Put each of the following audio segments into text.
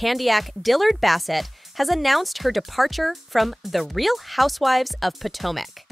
Candiace Dillard Bassett has announced her departure from The Real Housewives of Potomac.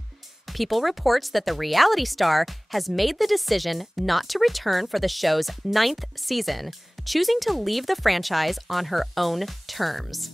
People reports that the reality star has made the decision not to return for the show's ninth season, choosing to leave the franchise on her own terms.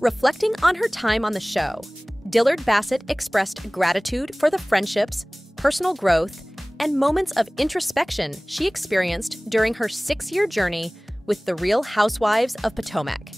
Reflecting on her time on the show, Dillard Bassett expressed gratitude for the friendships, personal growth, and moments of introspection she experienced during her six year journey with the Real Housewives of Potomac.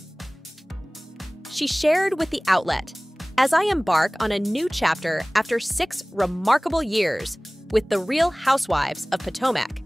She shared with the outlet As I embark on a new chapter after six remarkable years with the Real Housewives of Potomac,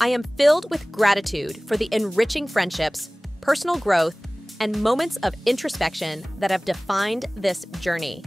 I am filled with gratitude for the enriching friendships, personal growth, and moments of introspection that have defined this journey.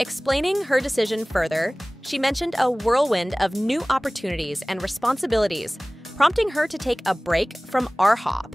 Explaining her decision further, she mentioned a whirlwind of new opportunities and responsibilities, prompting her to take a break from RHOP,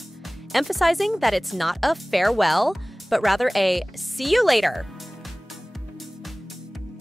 emphasizing that it's not a farewell, but rather a see you later.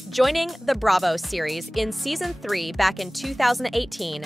Joining the Bravo series in season 3 back in 2018,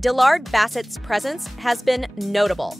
Dillard Bassett's presence has been notable,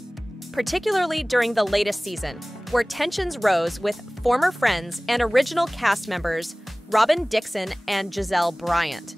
particularly during the latest season, where tensions rose with former friends and original cast members Robyn Dixon and Gizelle Bryant.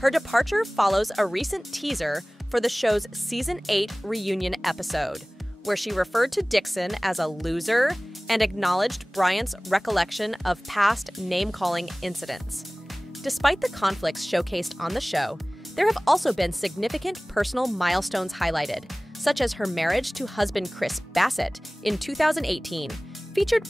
Her departure follows a recent teaser for the show's season 8 reunion episode, where she referred to Dixon as a loser and acknowledged Bryant's recollection of past name calling incidents. Despite the conflicts showcased on the show, there have also been significant personal milestones highlighted, such as her marriage to husband Chris Bassett in 2018, featured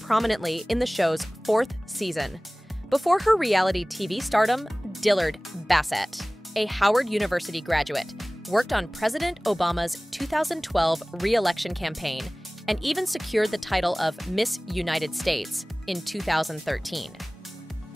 prominently in the show's fourth season. Before her reality TV stardom, Dillard Bassett, a Howard University graduate, worked on President Obama's 2012 re election campaign and even secured the title of Miss United States in 2013.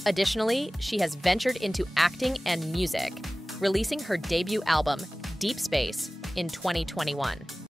Additionally, she has ventured into acting and music, releasing her debut album, Deep Space, in 2021.